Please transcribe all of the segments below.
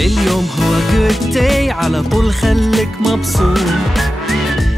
اليوم هو Good Day على طول خليك مبسوط.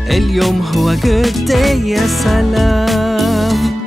اليوم هو Good Day يا سلام.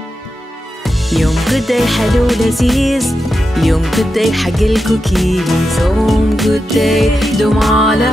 يوم Good Day حلو لذيذ. يوم Good Day حق الكوكيز. يوم Good Day دوم على